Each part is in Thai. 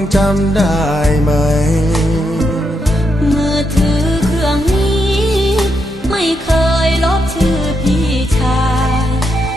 ยังจำได้ไหม มือถือเครื่องนี้ ไม่เคยลบชื่อพี่ชาย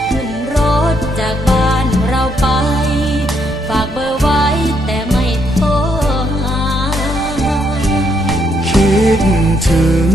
ขึ้นรถจากบ้านเราไป ฝากเบอร์ไว้แต่ไม่โทรหาคิดถึง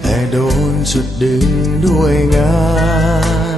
แต่โดนชุดดึงด้วยงา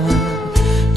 น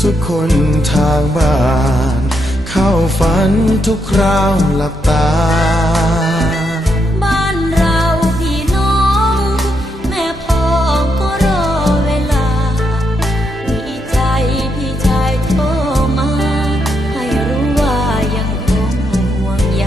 ทุกคนทางบ้าน เข้าฝันทุกคราวหลับตา บ้านเราพี่น้อง แม่พ่อก็รอเวลาดีใจพี่ชายโทรมา ให้รู้ว่ายังคงห่วงใย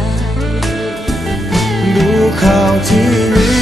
ดูข่าวทีวี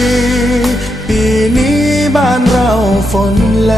ปีนี้บ้านเราฝนแล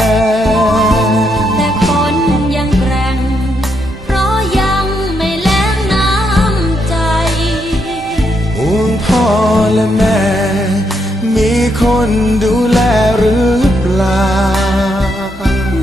ง คนดูแลหรือเปล่า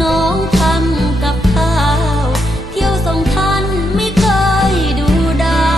น้องทำกับข้าว เที่ยวส่งท่านไม่เคยดูดา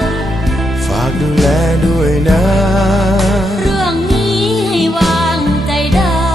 ยฝากดูแลด้วยนะ เรื่องนี้ให้วางใจได้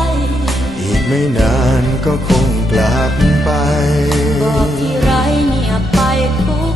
อีกไม่นานก็คงกลับไป บอกที่ไรเงียบไปทุก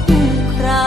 ครา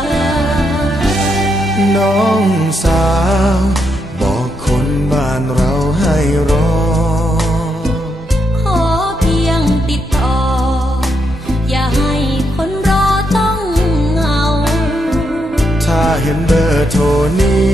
น้องสาว ถ้าเห็นเบอร์โทรนี้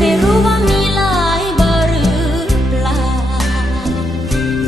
ไม่รู้ว่ามีหลายเบอร์หรือเปล่า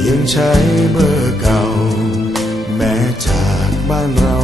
ยังใช้เบอร์เก่า แม้จากบ้านเรา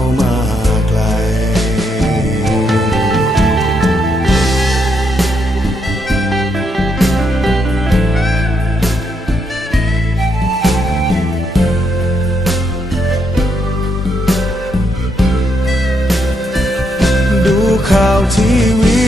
ดูข่าวทีวี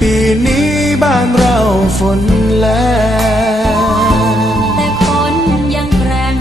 ปีนี้บ้านเราฝนแลงแต่คนยังแกร่ง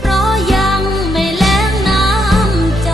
เพราะยังไม่แล้งน้ำใจ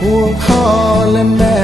ห่วงพ่อและแม่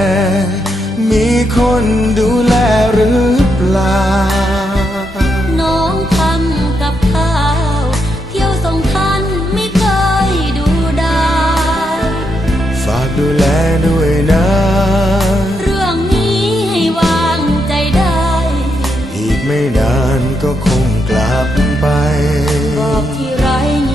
มีคนดูแลหรือเปล่า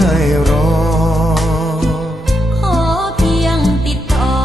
ให้รอ ขอเพียงติดต่อ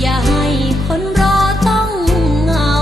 อย่าให้คนรอต้องเหงา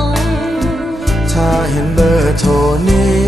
ถ้าเห็นเบอร์โทรนี้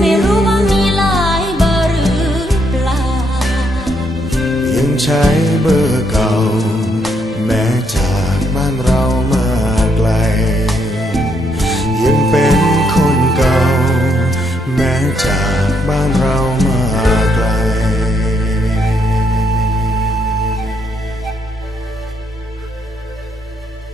ไม่รู้ว่ามีหลายเบอร์หรือเปล่า ยังใช้เบอร์เก่า